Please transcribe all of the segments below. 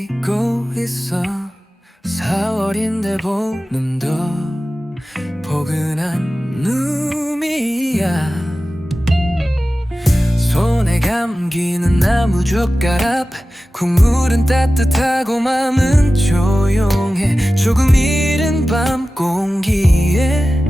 내리고 있어. 4월인데 봄눈도 포근한 눈이야. 손에 감기는 나무 젓가락 국물은 따뜻하고 마음은 조용해. 조금 이른 밤 공기에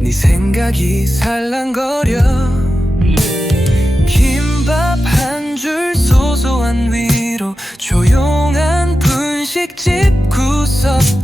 네 생각이 살랑거려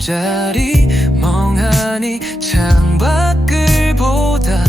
구석자리 멍하니 창밖을 보다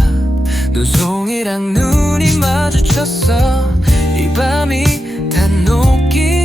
눈송이랑 눈이 마주쳤어. 이 밤이 다 녹기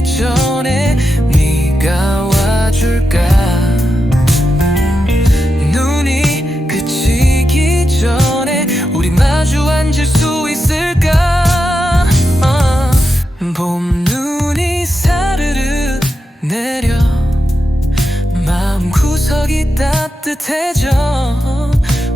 따뜻해져.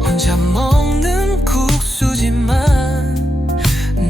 혼자 먹는 국수지만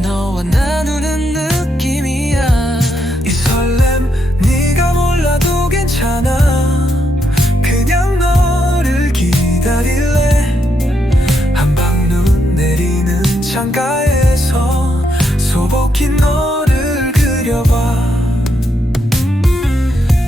너와 나누는 느낌이야. 이 설렘 네가 몰라도 괜찮아. 그냥 너를 기다릴래. 한방 눈 내리는 창가에서 소복히 너를 그려봐.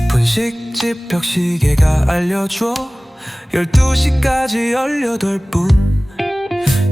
분식집 벽시계가 알려줘 12시까지 18분.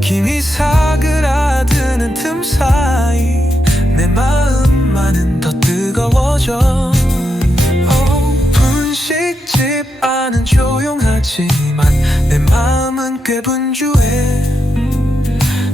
김이 사그라드는 틈 사이 내 마음만은 더 뜨거워져. 어, 분식집 안은 조용하지만 내 마음은 꽤 분주해.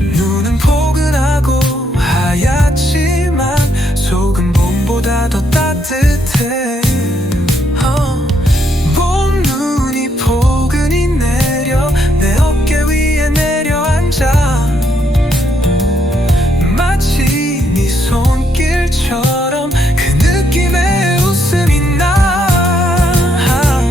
눈은 포근하고 하얗지만 속은 봄보다 더 따뜻해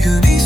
지금 이